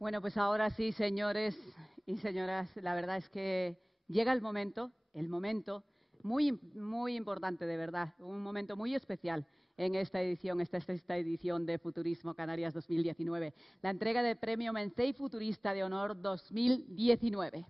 Bueno, pues ahora sí, señores y señoras, la verdad es que llega el momento, el momento muy, muy importante de verdad, un momento muy especial en esta edición, esta sexta edición de Futurismo Canarias 2019, la entrega del Premio Mensei Futurista de Honor 2019.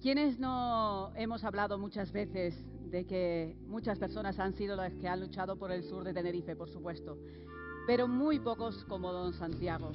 Quienes no hemos hablado muchas veces de que muchas personas han sido las que han luchado por el sur de Tenerife, por supuesto, pero muy pocos como don Santiago,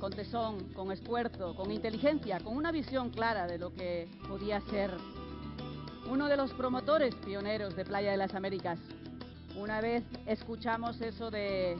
con tesón, con esfuerzo, con inteligencia, con una visión clara de lo que podía ser uno de los promotores pioneros de Playa de las Américas. Una vez escuchamos eso de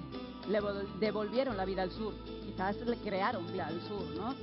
le devolvieron la vida al sur, quizás le crearon vida al sur, ¿no?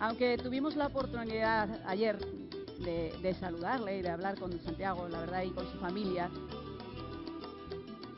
Aunque tuvimos la oportunidad ayer de, saludarle y de hablar con Santiago, la verdad, y con su familia,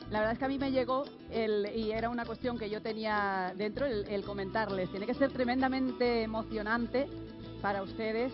la verdad es que a mí me llegó, y era una cuestión que yo tenía dentro, el, comentarles. Tiene que ser tremendamente emocionante para ustedes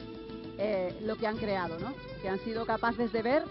eh, lo que han creado, ¿no? Que han sido capaces de ver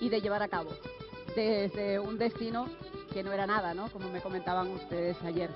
y de llevar a cabo desde un destino que no era nada, ¿no? Como me comentaban ustedes ayer.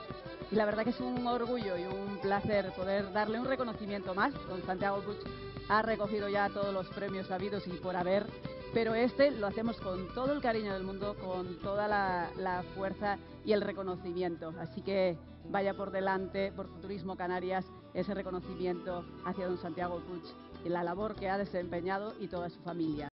Y la verdad que es un orgullo y un placer poder darle un reconocimiento más. Don Santiago Buch ha recogido ya todos los premios habidos y por haber, pero este lo hacemos con todo el cariño del mundo, con toda la, fuerza y el reconocimiento. Así que vaya por delante, por Turismo Canarias, ese reconocimiento hacia don Santiago Puig y la labor que ha desempeñado y toda su familia.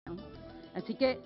Así que,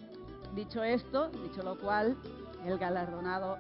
dicho esto, dicho lo cual, el galardonado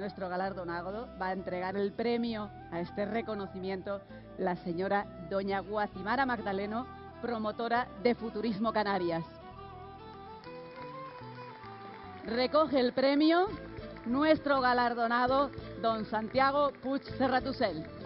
nuestro galardonado va a entregar el premio a este reconocimiento la señora doña Guacimara Magdaleno, promotora de Futurismo Canarias. Recoge el premio nuestro galardonado, don Santiago Puig Serratusel.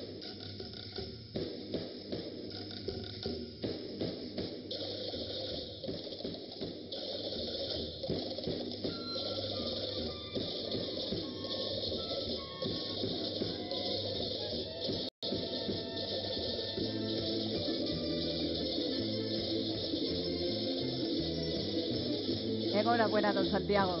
Enhorabuena, don Santiago.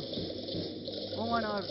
Un honor.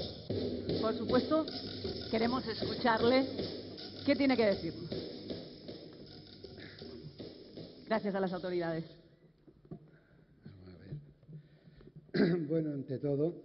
Por supuesto, queremos escucharle. ¿Qué tiene que decirnos? Gracias a las autoridades. Bueno, ante todo,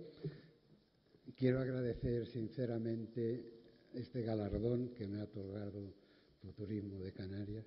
quiero agradecer sinceramente este galardón que me ha otorgado Futurismo de Canarias,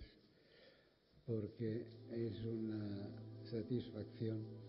porque es una satisfacción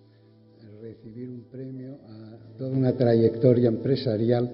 recibir un premio a toda una trayectoria empresarial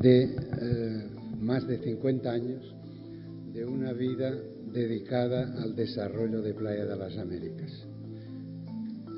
de eh, más de 50 años, de una vida dedicada al desarrollo de Playa de las Américas.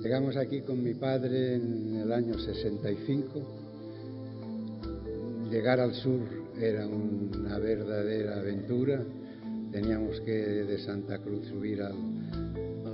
Llegamos aquí con mi padre en el año 65. Llegar al sur era una verdadera aventura. Teníamos que de Santa Cruz subir al,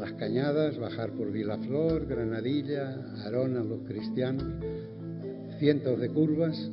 las Cañadas, bajar por Vilaflor, Granadilla, Arona, Los Cristianos, cientos de curvas,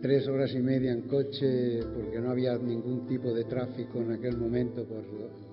tres horas y media en coche porque no había ningún tipo de tráfico en aquel momento por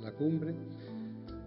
la cumbre.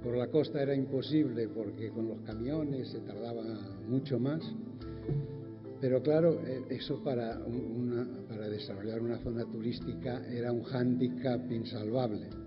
Por la costa era imposible porque con los camiones se tardaba mucho más. Pero claro, e, eso para, para desarrollar una zona turística era un hándicap insalvable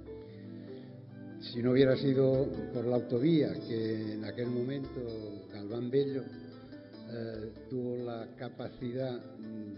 Si no hubiera sido por la autovía, que en aquel momento Galván Bello eh, tuvo la capacidad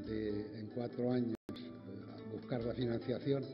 de, en cuatro años, eh, buscar la financiación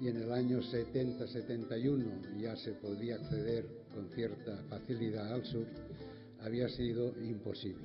y en el año 70-71 ya se podía acceder con cierta facilidad al sur, había sido imposible.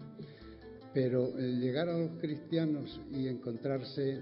Pero el llegar a los cristianos y encontrarse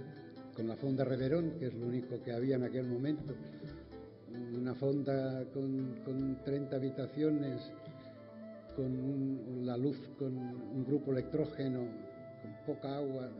con la fonda Reverón, que es lo único que había en aquel momento, una fonda con, 30 habitaciones, con la luz, con un grupo electrógeno, con poca agua,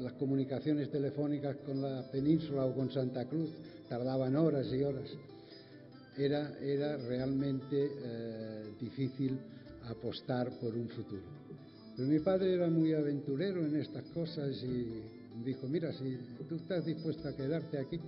las comunicaciones telefónicas con la península o con Santa Cruz tardaban horas y horas. Era, era realmente eh, difícil apostar por un futuro. Pero mi padre era muy aventurero en estas cosas y dijo, mira, si tú estás dispuesto a quedarte aquí,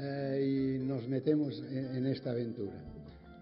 eh, y nos metemos en, esta aventura.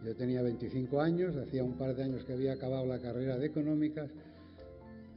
Yo tenía 25 años, hacía un par de años que había acabado la carrera de económicas,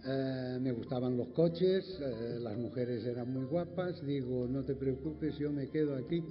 eh, me gustaban los coches, eh, las mujeres eran muy guapas, digo, no te preocupes, yo me quedo aquí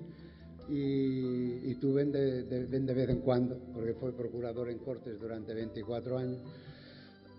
y, tú ven de, ven de vez en cuando, porque fue procurador en Cortes durante 24 años.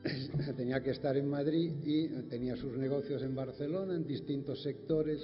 tenía que estar en Madrid y tenía sus negocios en Barcelona en distintos sectores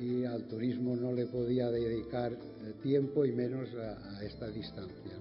y al turismo no le podía dedicar eh, tiempo y menos a, esta distancia.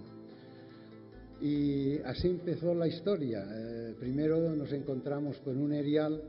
Y así empezó la historia. Eh, primero nos encontramos con un erial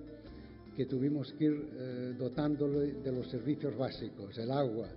que tuvimos que ir eh, dotándolo de los servicios básicos, el agua,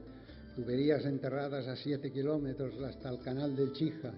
tuberías enterradas a 7 kilómetros hasta el canal del Chija,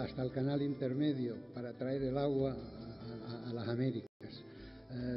hasta el canal intermedio para traer el agua a las Américas,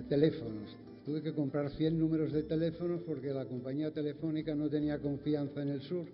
teléfonos, Tuve que comprar 100 números de teléfonos porque la compañía telefónica no tenía confianza en el sur.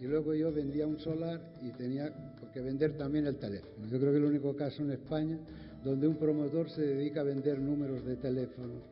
Y luego yo vendía un solar y tenía que vender también el teléfono. Yo creo que es el único caso en España donde un promotor se dedica a vender números de teléfonos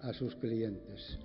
a sus clientes.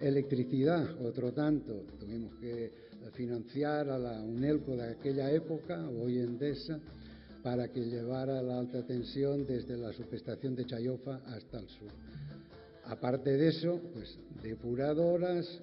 Electricidad, otro tanto. Tuvimos que financiar a la UNELCO de aquella época, hoy Endesa, para que llevara la alta tensión desde la subestación de Chayofa hasta el sur. Aparte de eso, pues depuradoras,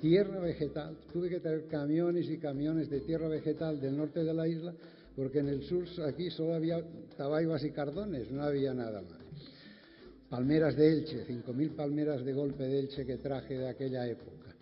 tierra vegetal. Tuve que traer camiones y camiones de tierra vegetal del norte de la isla, porque en el sur aquí solo había tabaibas y cardones, no había nada más. Palmeras de Elche, 5.000 palmeras de golpe de Elche que traje de aquella época.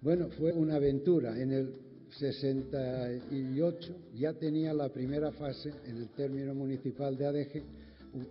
Bueno, fue una aventura. En el 68 ya tenía la primera fase en el término municipal de Adeje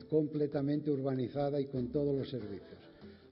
completamente urbanizada y con todos los servicios.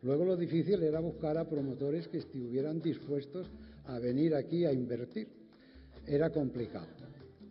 Luego lo difícil era buscar a promotores que estuvieran dispuestos a venir aquí a invertir. Era complicado.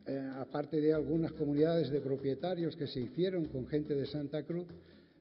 Eh, aparte de algunas comunidades de propietarios que se hicieron con gente de Santa Cruz,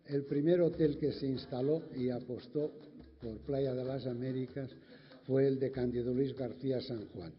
el primer hotel que se instaló y apostó por Playa de las Américas fue el de Cándido Luis García San Juan.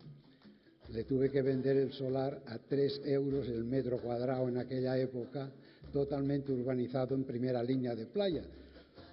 Le tuve que vender el solar a 3 euros el metro cuadrado en aquella época totalmente urbanizado en primera línea de playa.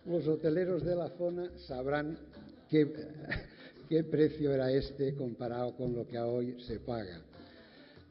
Los hoteleros de la zona sabrán qué, precio era este comparado con lo que hoy se paga.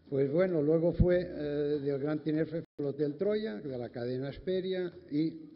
Pues bueno, luego fue eh, del Gran Tinerfe el Hotel Troya, de la cadena Esperia, y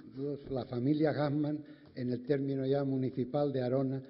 la familia Gassman en el término ya municipal de Arona,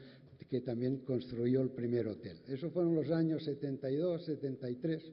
que también construyó el primer hotel. Eso fueron los años 72, 73.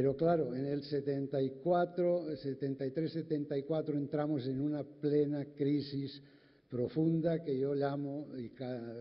Pero claro, en el 74, 73, 74 entramos en una plena crisis profunda que yo llamo y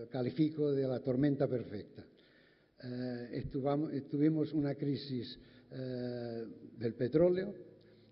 califico de la tormenta perfecta. Eh, tuvimos una crisis eh, del petróleo,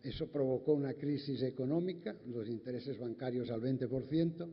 eso provocó una crisis económica, los intereses bancarios al 20%,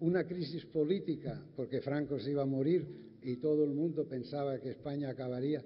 una crisis política, porque Franco se iba a morir y todo el mundo pensaba que España acabaría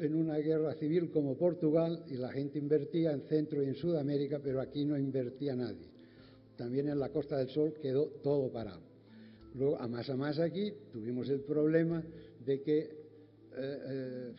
en una guerra civil como Portugal y la gente invertía en Centro y en Sudamérica, pero aquí no invertía nadie. También en la Costa del Sol quedó todo parado. Luego, a más a más aquí, tuvimos el problema de que eh, eh,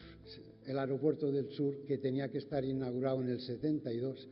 el aeropuerto del sur, que tenía que estar inaugurado en el 72,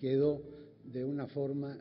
quedó de una forma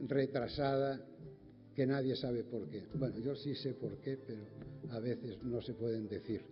retrasada que nadie sabe por qué. Bueno, yo sí sé por qué, pero a veces no se pueden decir.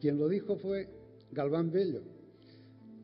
Quien lo dijo fue Galván Bello,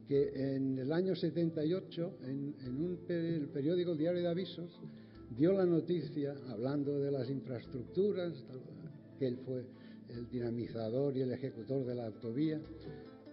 que en el año 78, en, un, el periódico Diario de Avisos, dio la noticia, hablando de las infraestructuras, que él fue el dinamizador y el ejecutor de la autovía,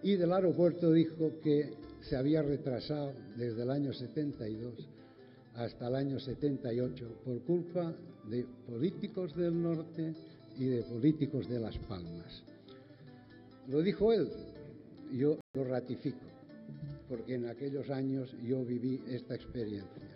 y del aeropuerto dijo que se había retrasado desde el año 72 hasta el año 78 por culpa de políticos del norte y de políticos de Las Palmas. Lo dijo él, yo lo ratifico, porque en aquellos años yo viví esta experiencia.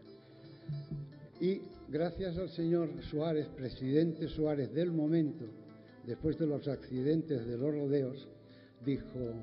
Y gracias al señor Suárez, presidente Suárez del momento, después de los accidentes de los rodeos, dijo,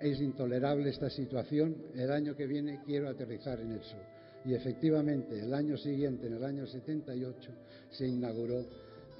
es intolerable esta situación, el año que viene quiero aterrizar en el sur. Y efectivamente, el año siguiente, en el año 78, se inauguró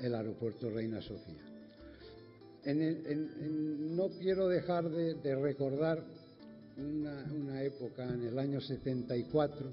el aeropuerto Reina Sofía. No quiero dejar de, recordar una, época en el año 74,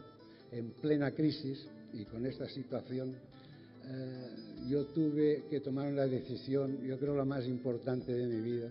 en plena crisis, y con esta situación, eh, yo tuve que tomar una decisión, yo creo la más importante de mi vida,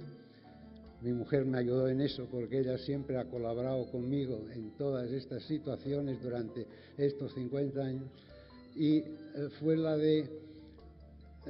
mi mujer me ayudó en eso porque ella siempre ha colaborado conmigo en todas estas situaciones durante estos 50 años y eh, fue la de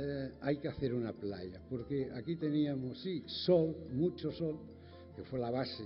eh, hay que hacer una playa, porque aquí teníamos, sí, sol, mucho sol, que fue la base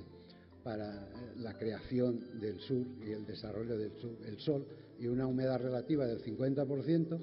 para eh, la creación del sur y el desarrollo del sur, el sol y una humedad relativa del 50%,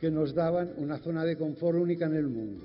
que nos daban una zona de confort única en el mundo.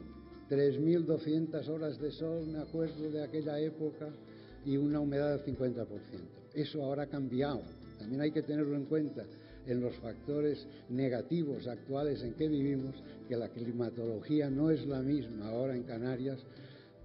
3.200 horas de sol, me acuerdo de aquella época, y una humedad del 50%. Eso ahora ha cambiado. También hay que tenerlo en cuenta en los factores negativos actuales en que vivimos, que la climatología no es la misma ahora en Canarias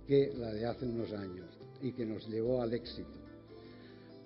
que la de hace unos años y que nos llevó al éxito.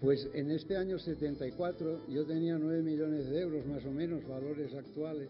Pues en este año 74 yo tenía 9 millones de euros más o menos, valores actuales,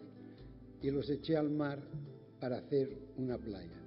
y los eché al mar para hacer una playa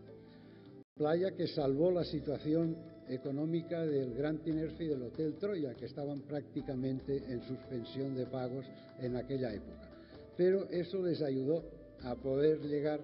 playa que salvó la situación económica del Gran Tinerfe y del Hotel Troya, que estaban prácticamente en suspensión de pagos en aquella época. Pero eso les ayudó a poder llegar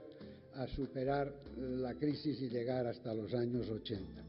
a superar la crisis y llegar hasta los años 80.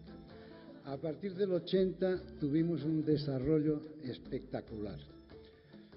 A partir del 80 tuvimos un desarrollo espectacular.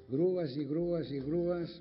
Grúas y grúas y grúas.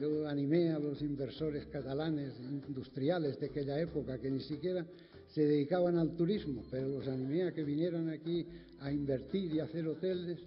Yo animé a los inversores catalanes, industriales de aquella época, que ni siquiera se dedicaban al turismo, pero los animé a que vinieran aquí a invertir y hacer hoteles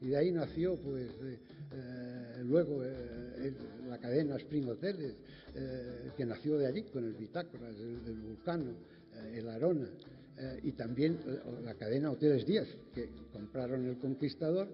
y de ahí nació pues eh, eh, luego eh, la cadena Spring Hoteles que nació de allí con el Bitácora, el, Vulcano, el Arona y también la cadena Hoteles 10 que compraron el Conquistador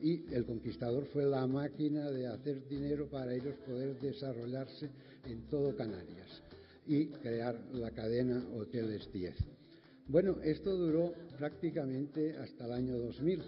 y el Conquistador fue la máquina de hacer dinero para ellos poder desarrollarse en todo Canarias y crear la cadena Hoteles 10. Bueno, esto duró prácticamente hasta el año 2000.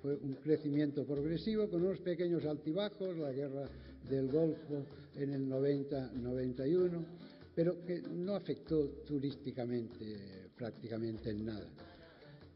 Fue un crecimiento progresivo con unos pequeños altibajos, la guerra del Golfo en el 90-91, pero que no afectó turísticamente prácticamente en nada.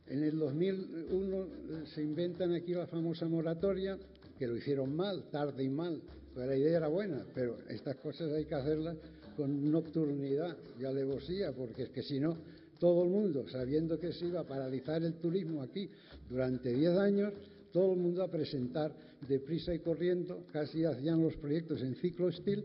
En el 2001 eh, se inventan aquí la famosa moratoria, que lo hicieron mal, tarde y mal, pues la idea era buena, pero estas cosas hay que hacerlas con nocturnidad y alevosía, porque es que si no, todo el mundo, sabiendo que se iba a paralizar el turismo aquí durante 10 años, todo el mundo a presentar deprisa y corriendo, casi hacían los proyectos en ciclo estilo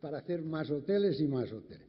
para hacer más hoteles y más hoteles.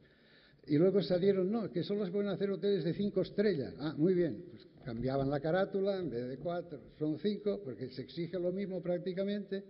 Y luego salieron, no, que solo se pueden hacer hoteles de cinco estrellas. Ah, muy bien, pues cambiaban la carátula, en vez de cuatro, son cinco, porque se exige lo mismo prácticamente,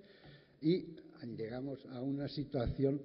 y llegamos a una situación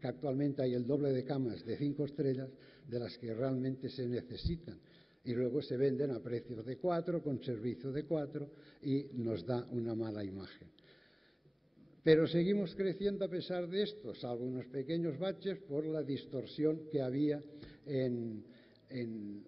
que actualmente hay el doble de camas de cinco estrellas de las que realmente se necesitan. Y luego se venden a precios de cuatro, con servicio de cuatro, y nos da una mala imagen. Pero seguimos creciendo a pesar de esto, salvo unos pequeños baches por la distorsión que había en,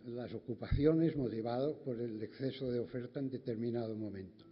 las ocupaciones motivado por el exceso de oferta en determinado momento.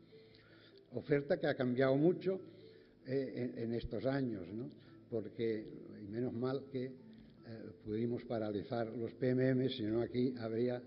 Oferta que ha cambiado mucho eh, en, en, estos años, ¿no? porque, menos mal que eh, pudimos paralizar los PMM, si no aquí habría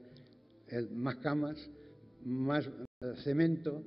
más camas, más eh, cemento,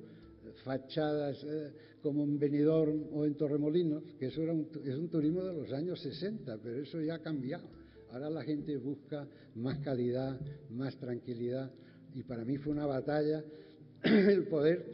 fachadas eh, como en Benidorm o en Torremolinos, que eso era es un turismo de los años 60, pero eso ya ha cambiado. Ahora la gente busca más calidad, más tranquilidad, y para mí fue una batalla el poder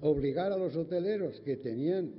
obligar a los hoteleros que tenían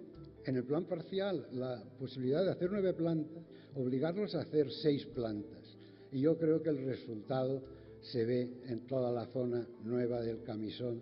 en el plan parcial la posibilidad de hacer nueve plantas, obligarlos a hacer seis plantas. Y yo creo que el resultado se ve en toda la zona nueva del camisón,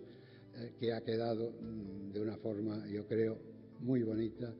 eh, que ha quedado mm, de una forma, yo creo, muy bonita,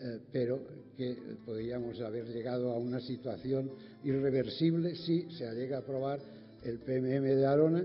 eh, pero que podríamos haber llegado a una situación irreversible si se llega a aprobar el PMM de Arona,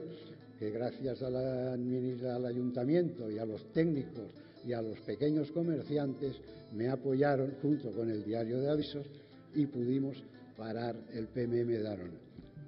que gracias al ayuntamiento y a los técnicos y a los pequeños comerciantes me apoyaron junto con el diario de avisos y pudimos parar el PMM de Arona.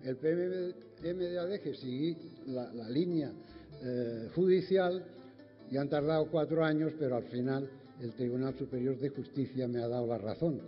El PMM de Adeje sigue la, línea eh, judicial y han tardado cuatro años, pero al final el Tribunal Superior de Justicia me ha dado la razón.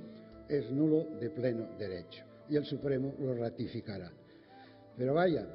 Es nulo de pleno derecho y el Supremo lo ratificará. Pero vaya,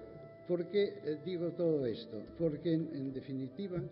¿por qué eh, digo todo esto? Porque en definitiva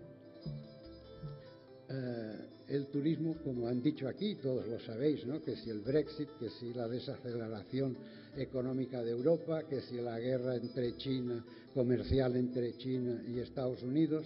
eh, el turismo, como han dicho aquí, todos lo sabéis, ¿no? que si el Brexit, que si la desaceleración económica de Europa, que si la guerra entre China, comercial entre China y Estados Unidos,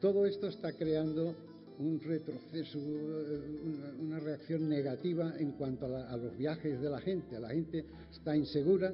todo esto está creando un retroceso, eh, una, reacción negativa en cuanto a, los viajes de la gente. La gente está insegura,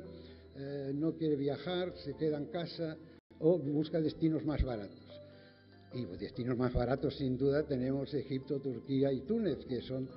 eh, no quiere viajar, se queda en casa o busca destinos más baratos. Y destinos más baratos, sin duda, tenemos Egipto, Turquía y Túnez, que son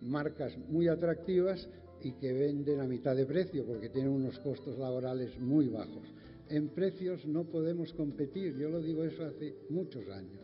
marcas muy atractivas y que venden a mitad de precio porque tienen unos costos laborales muy bajos. En precios no podemos competir, yo lo digo eso hace muchos años.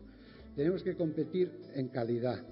Tenemos que competir en calidad.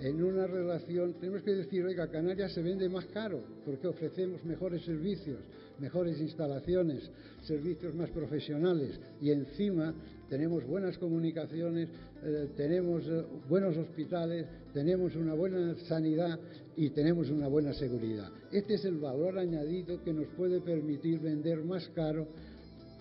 En una relación, tenemos que decir, oiga, Canarias se vende más caro porque ofrecemos mejores servicios, mejores instalaciones, servicios más profesionales y encima tenemos buenas comunicaciones, eh, tenemos eh, buenos hospitales, tenemos una buena sanidad y tenemos una buena seguridad. Este es el valor añadido que nos puede permitir vender más caro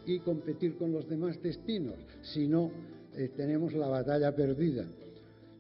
y competir con los demás destinos. Si no, eh, tenemos la batalla perdida.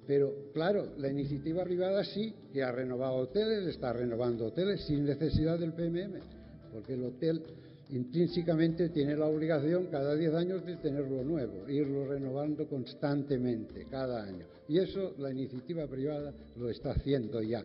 Pero claro, la iniciativa privada sí que ha renovado hoteles, está renovando hoteles sin necesidad del PMM, porque el hotel intrínsecamente tiene la obligación cada 10 años de tenerlo nuevo, irlo renovando constantemente cada año. Y eso la iniciativa privada lo está haciendo ya.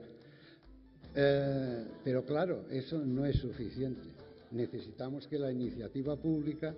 Eh, pero claro, eso no es suficiente. Necesitamos que la iniciativa pública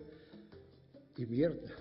invierta,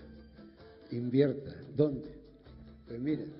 invierta. ¿Dónde? Pues miren,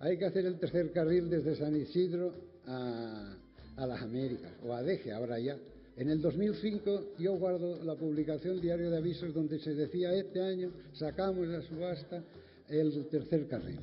hay que hacer el tercer carril desde San Isidro a, a las Américas, o a Deje, ahora ya en el 2005 yo guardo la publicación Diario de Avisos donde se decía este año sacamos a subasta el tercer carril.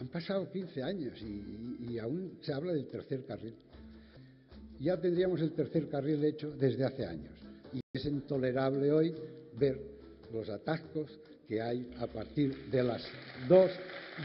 Han pasado 15 años y, aún se habla del tercer carril. Ya tendríamos el tercer carril hecho desde hace años. Y es intolerable hoy ver los atascos que hay a partir de las 2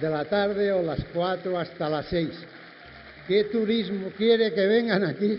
de la tarde o las 4 hasta las 6. ¿Qué turismo quiere que vengan aquí?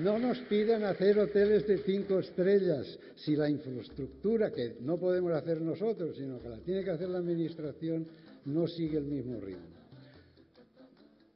No nos piden hacer hoteles de cinco estrellas si la infraestructura, que no podemos hacer nosotros, sino que la tiene que hacer la Administración, no sigue el mismo ritmo.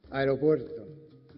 Aeropuerto.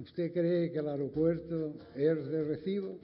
¿Usted cree que el aeropuerto es de recibo?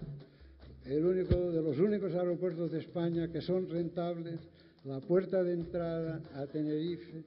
El único de los únicos aeropuertos de España que son rentables, la puerta de entrada a Tenerife.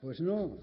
Pues no,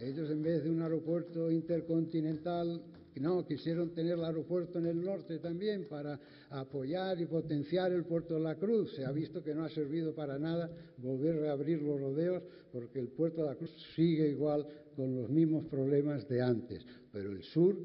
ellos en vez de un aeropuerto intercontinental no, quisieron tener el aeropuerto en el norte también para apoyar y potenciar el puerto de la Cruz. Se ha visto que no ha servido para nada volver a reabrir los rodeos porque el puerto de la Cruz sigue igual con los mismos problemas de antes. Pero el sur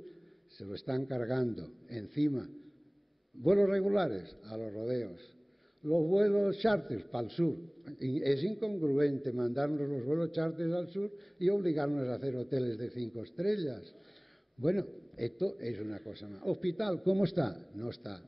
se lo están cargando encima. Vuelos regulares a los rodeos. Los vuelos charters para el sur. Es incongruente mandarnos los vuelos charters al sur y obligarnos a hacer hoteles de cinco estrellas. Bueno, esto es una cosa más. Hospital, ¿cómo está? No está.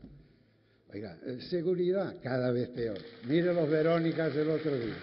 Oiga, eh, seguridad, cada vez peor. Mire los Verónicas del otro día.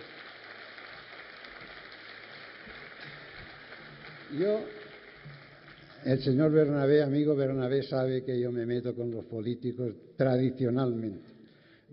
Yo, el señor Bernabé, amigo Bernabé, sabe que yo me meto con los políticos tradicionalmente,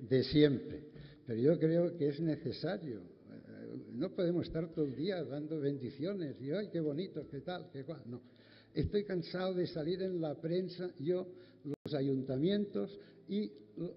de siempre. Pero yo creo que es necesario. Eh, no podemos estar todo el día dando bendiciones y, ay, qué bonito, qué tal, qué cual. No. Estoy cansado de salir en la prensa, yo, los ayuntamientos y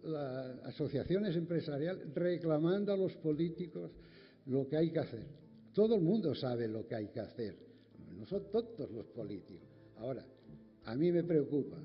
las asociaciones empresariales reclamando a los políticos lo que hay que hacer. Todo el mundo sabe lo que hay que hacer, no son todos los políticos. Ahora, a mí me preocupa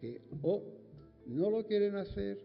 que o no lo quieren hacer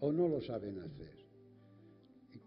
o no lo saben hacer.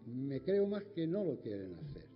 Me creo más que no lo quieren hacer,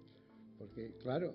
porque claro,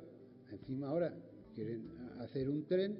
encima ahora quieren hacer un tren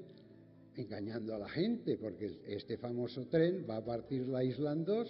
engañando a la gente, porque este famoso tren va a partir la isla en dos,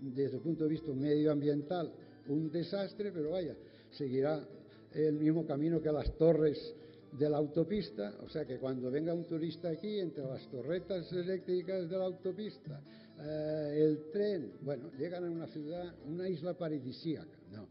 desde el punto de vista medioambiental, un desastre, pero vaya, seguirá el mismo camino que las torres de la autopista, o sea que cuando venga un turista aquí, entre las torretas eléctricas de la autopista, eh, el tren, bueno, llegan a una ciudad, una isla paradisíaca. No,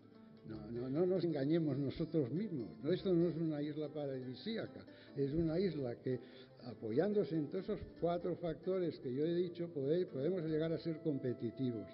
no, no, no nos engañemos nosotros mismos. Esto no es una isla paradisíaca, es una isla que apoyándose en todos esos cuatro factores que yo he dicho, podemos llegar a ser competitivos.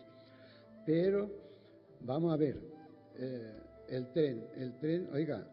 Pero, vamos a ver, eh, el tren, el tren, oiga,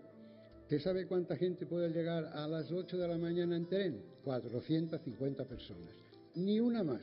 ¿usted sabe cuánta gente puede llegar a las 8 de la mañana en tren? 450 personas, ni una más,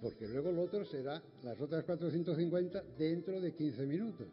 porque luego el otro será las otras 450 dentro de 15 minutos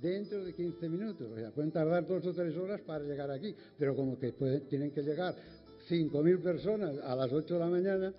dentro de 15 minutos. O sea, pueden tardar dos o tres horas para llegar aquí, pero como que tienen que llegar 5.000 personas a las 8 de la mañana,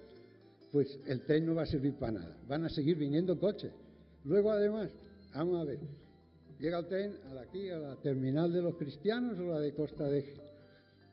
pues el tren no va a servir para nada. Van a seguir viniendo coches. Luego, además, vamos a ver, llega el tren aquí, a la terminal de los cristianos o la de Costa de.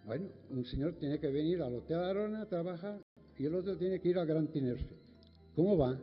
Bueno, un señor tiene que venir al Hotel Arona a trabajar y el otro tiene que ir a Gran Tinerfe. ¿Cómo va?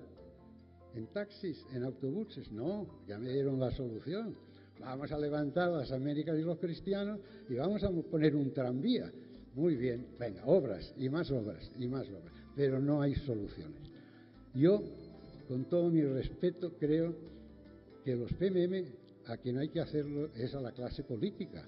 ¿En taxis? ¿En autobuses? No, ya me dieron la solución. Vamos a levantar las Américas y los cristianos y vamos a poner un tranvía muy bien, venga, obras y más obras y más obras, pero no hay soluciones. Yo, con todo mi respeto, creo que los PMM a quien hay que hacerlo es a la clase política.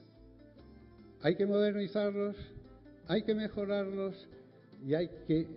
Hay que modernizarlos, hay que mejorarlos y hay que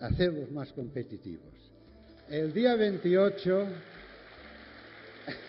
hacerlos más competitivos. El día 28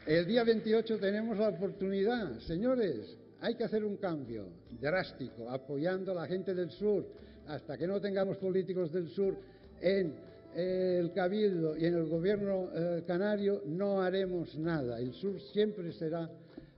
El día 28 tenemos la oportunidad, señores, hay que hacer un cambio drástico, apoyando a la gente del sur, hasta que no tengamos políticos del sur en el Cabildo y en el gobierno eh, canario, no haremos nada. El sur siempre será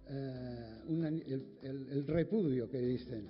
eh, el, repudio que dicen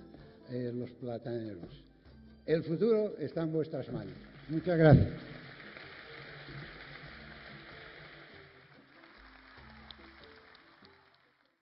eh, los plataneros. El futuro está en vuestras manos. Muchas gracias.